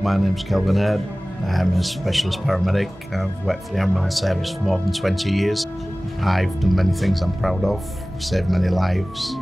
My name's Kelvin Aird. I'm a specialist paramedic. I've worked for the ambulance service for more than 20 years. I've done many things I'm proud of, saved many lives.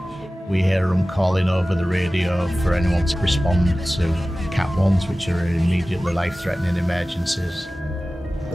We hear them calling over the radio for anyone to respond to Cat 1s, which are immediately life threatening emergencies.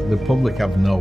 The public have no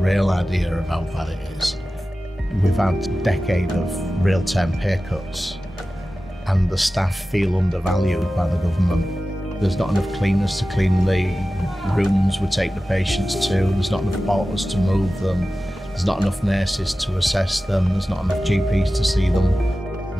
real idea of how bad it is. We've had a decade of real term pay cuts, and the staff feel undervalued by the government. There's not enough cleaners to clean the rooms we take the patients to, there's not enough porters to move them, there's not enough nurses to assess them, there's not enough GPs to see them.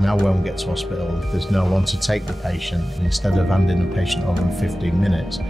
Now, when we get to hospital, there's no one to take the patient. Instead of handing the patient over in 15 minutes,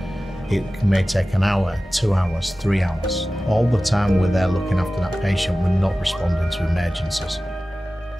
it may take an hour, two hours, three hours. All the time we're there looking after that patient, we're not responding to emergencies.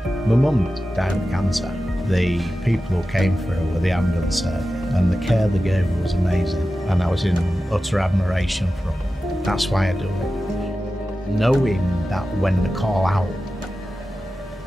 My mum died of cancer. The people who came for her were the ambulance service, and the care they gave her was amazing. And I was in utter admiration for them. That's why I do it. Knowing that when the call out,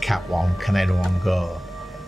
Cat 1, can anyone go?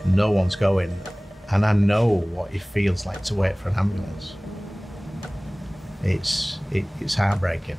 No one's going. And I know what it feels like to wait for an ambulance it's it, it's heartbreaking.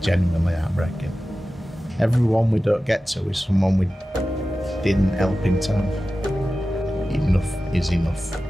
Genuinely heartbreaking. Everyone we don't get to is someone we didn't help in time. Enough is enough.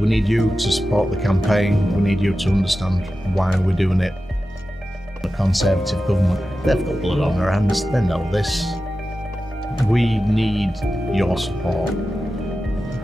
We need you to support the campaign. We need you to understand why we're doing it. The Conservative government, they've got blood on their hands. They know this. We need your support.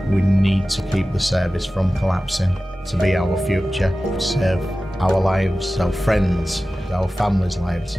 We need to keep the service from collapsing to be our future, serve our lives, our friends, our families' lives.